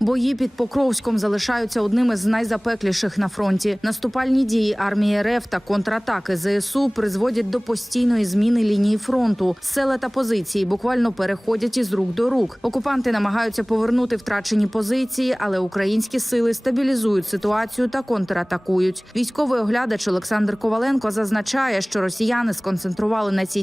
Бої під Покровськом залишаються одними з найзапекліших на фронті. Наступальні дії армії РФ та контратаки ЗСУ призводять до постійної зміни лінії фронту. Села та позиції буквально переходять із рук до рук. Окупанти намагаються повернути втрачені позиції, але українські сили стабілізують ситуацію та контратакують. Військовий оглядач Олександр Коваленко зазначає, що росіяни сконцентрували на цій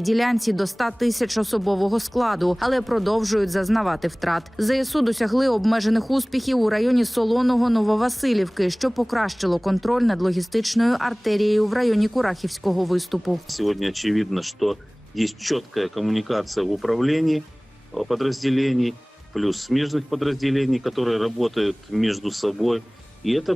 ділянці до 100 тисяч особового складу, але продовжують зазнавати втрат. ЗСУ досягли обмежених успіхів у районі Солоного Нововасилівки, що покращило контроль над логістичною артерією в районі Курахівського виступу. Сегодня очевидно, что есть четкая коммуникация в управлении э, подразделений, плюс смежных подразделений, которые работают между собой. И это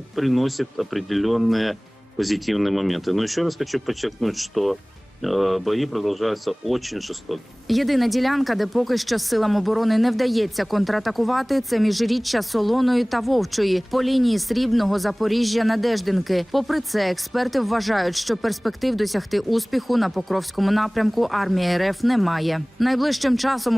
приносит определенные позитивные моменты. Но еще раз хочу подчеркнуть, что э, бои продолжаются очень жестоко. Єдина ділянка, де поки що силам оборони не вдається контратакувати, це міжріччя Солоної та Вовчої по лінії Срібного Запоріжжя Надеждинки. Попри це, експерти вважають, що перспектив досягти успіху на Покровському напрямку армія РФ не має. Найближчим часом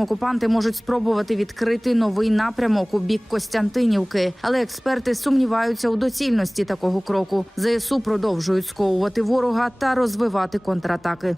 окупанти можуть спробувати відкрити новий напрямок у бік Костянтинівки, але експерти сумніваються у доцільності такого кроку. ЗСУ продовжують сковувати ворога та розвивати контратаки.